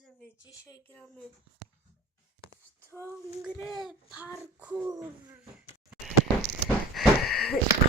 widzowie, dzisiaj gramy w tą grę parkour.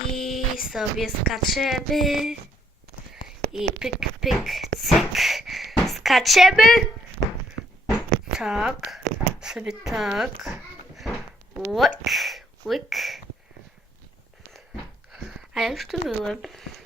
I sobie skaczemy. I pyk, pyk, cyk. Skaczemy. Tak. Sobie tak. Łyk, łyk. A ja już tu byłem.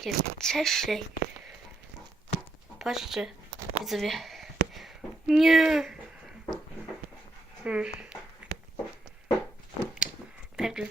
Jak wcześniej. Patrzcie, widzowie. Nie. Hmm. Pewnie,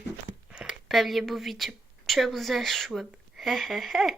pewnie mówicie, czemu zeszłem. He, he, he.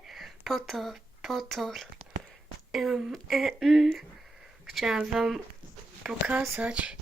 Po to, po to. Um, e, mm. Chciałam wam pokazać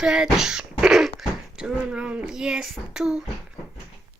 rzecz, którą jest tu.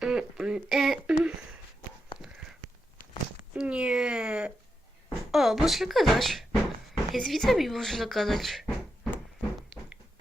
Mm, e, mm. Nie. O, można gadać. Jest widzami, można gadać.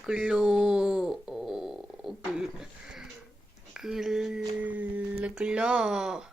Glu... Gl... Gl... Glo...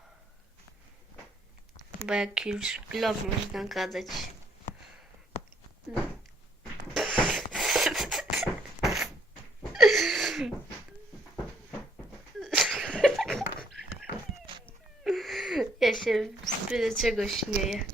Bo jakimś glo można gadać. Ja się z byle czego śmieję.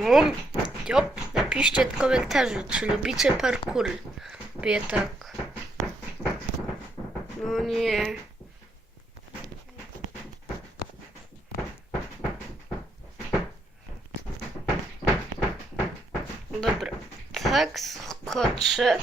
No, napiszcie w komentarzu, czy lubicie parkury. Ja tak. No nie. Dobra, tak skoczę.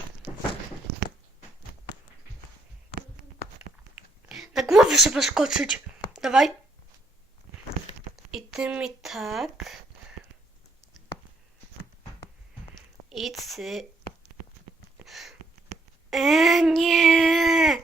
Na głowę trzeba skoczyć. Dawaj. I tym i tak. I cy. E, nie.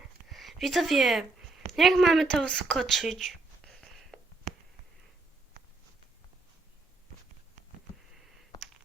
Widzowie, jak mamy tam skoczyć?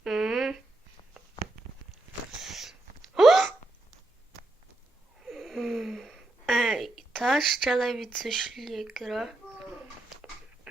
Mm. O! Mm. Ej, ta ściana mi coś nie gra.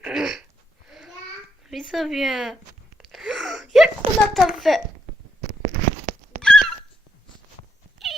Widzowie, jak ona tam we...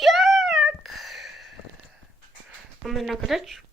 Jak? Mamy nagrać?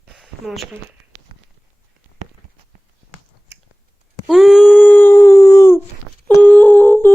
Można. Uuu, uuu.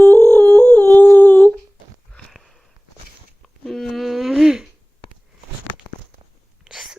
Mm.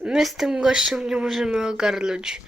My z tym gościem nie możemy ogarnąć.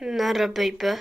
Nara, baby.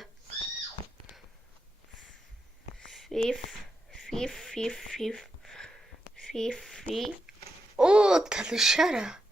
Fif, fif, fif, fif, fif, fif. O, ta siara.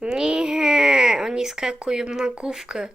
Nie, oni skakują na główkę.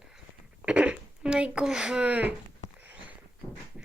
Najgorzej.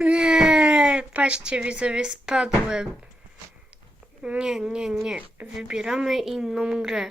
Nie, patrzcie, widzowie, spadłem. Nie, nie, nie. Wybieramy inną grę.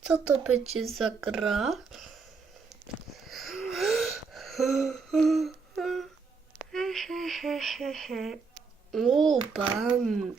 Co to będzie za gra? O, pan.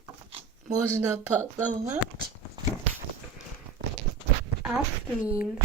Można panować? Admin.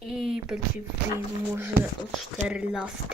I będzie film może o 14.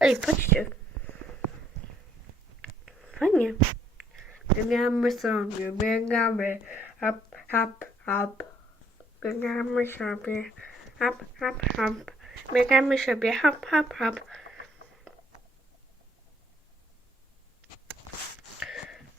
Ej, patrzcie. Fajnie. Biegamy sobie, biegamy. Hop, hop, hop. Biegamy sobie. Hop, hop, hop. Biegamy sobie. Hop, hop, hop.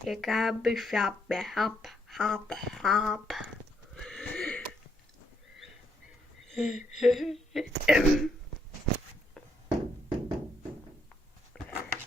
Biegamy sobie. Hop, hop, hop.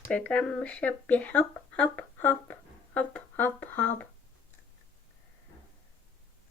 Biegamy sobie. Hop, hop, hop. Hop, hop, hop.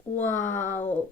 Wow.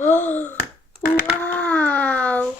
Oh, wow.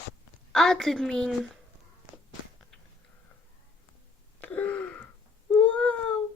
Admin. Wow.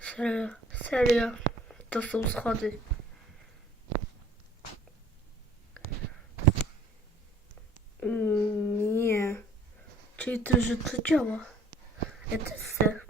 Serio, serio, to są schody. Czyli to, że to działa. Ja też chcę.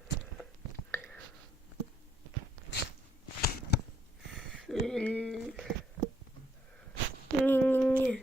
Yy. Nie, nie, nie.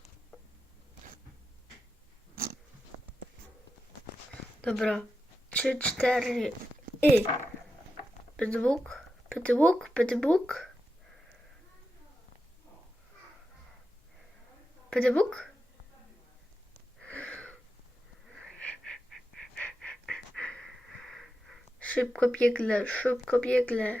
Szybko biegle, szybko biegle.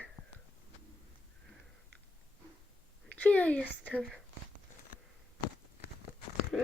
Gdzie ja jestem?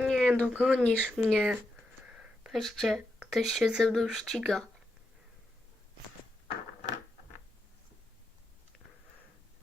Nie, dogonisz mnie. Patrzcie, ktoś się ze mną ściga.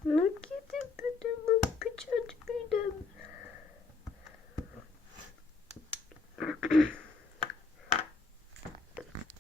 No kiedy będę mógł być adminem?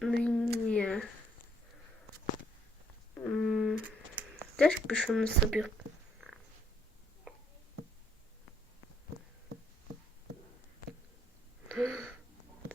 No nie. Mm, też piszemy sobie.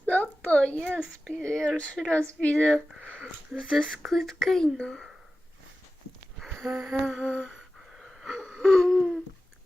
Co to jest? Pierwszy raz widzę ze Squid Game'a.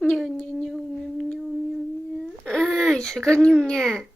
Nie, nie, nie umiem, nie umiem, nie. Ej, przegoni mnie.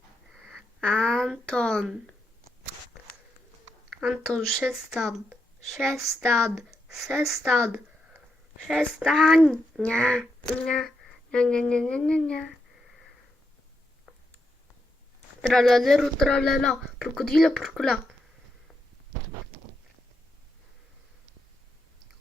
Anton. Anton, przestań. Przestań. Przestań. Przestań. Nie, nie, nie, nie, nie, nie, nie, nie. Tralalero, tralala. Krokodila, prokula.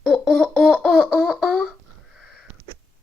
O, o, o, o, o, o.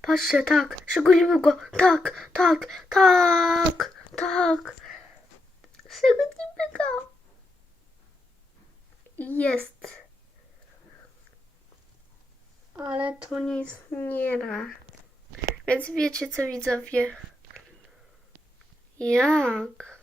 Patrzcie, tak, szczególnie go. Tak, tak, tak, tak. Szczególnie go. Jest. Ale to nic nie da. Więc wiecie co widzowie? Jak?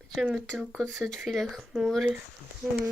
Będziemy tylko co chwilę chmury.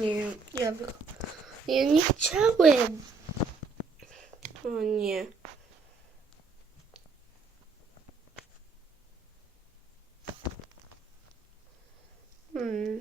Nie, ja. Ja nie chciałem. O nie. Hmm.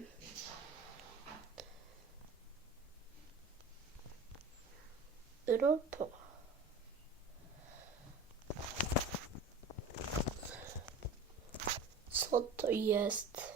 Ropo. Co to jest?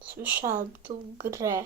Słyszałam tą grę.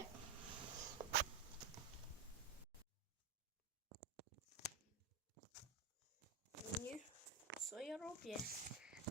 Co ja robię?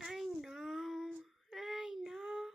I know, I know,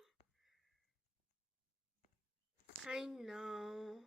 I know,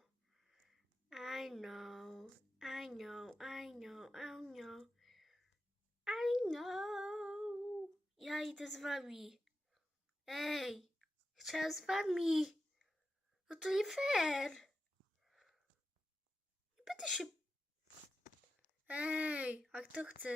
I know, I know, I know, I know, I know. Ja idę z wami. Ej, chciałam z wami. No to nie fair. Nie będę się... Ej, a kto chce?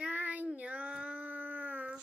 Ania,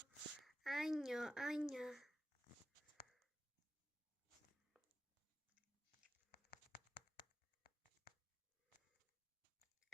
Ania, Ania.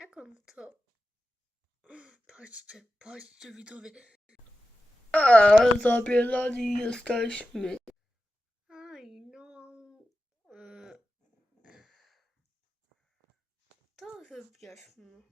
Jak on to... Patrzcie, patrzcie widzowie. A, jesteśmy. I know. E, To wybierzmy.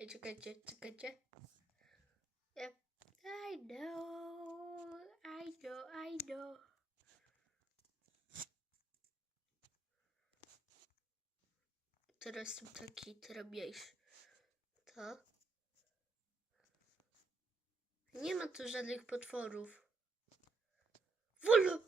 Ej, czekajcie, czekajcie. I know, I know, I know. Teraz jestem taki trabniejszy. To? Nie ma tu żadnych potworów. Wolno!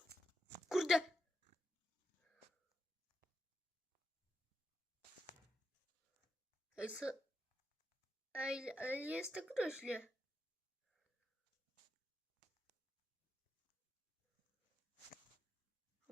Kurde! Ej, co? Ej, ale jest tak groźnie.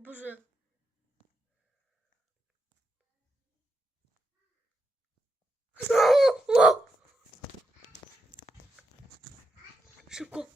Boże. Szybko.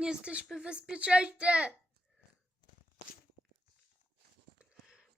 Nie jesteśmy bezpieczni.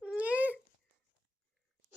Nie.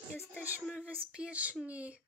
Jesteśmy bezpieczni.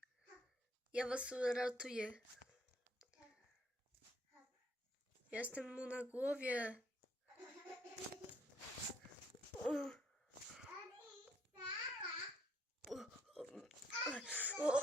Ja was uratuję. Jestem mu na głowie. O. O, o,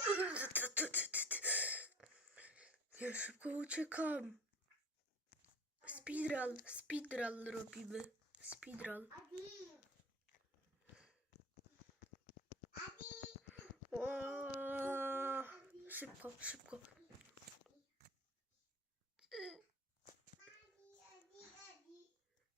Ja szybko uciekam. Speedrun, speedrun robimy. Speedrun. O, szybko, szybko.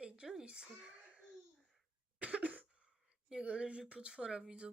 Ej, gdzie oni są? Niego leży potwora, widzą.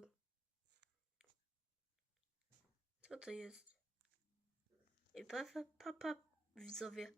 Co to jest? Ej, pa, pa, pa, pa, widzowie.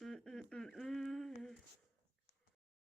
Mm, mm, mm, mm.